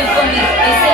el cómic.